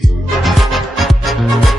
you.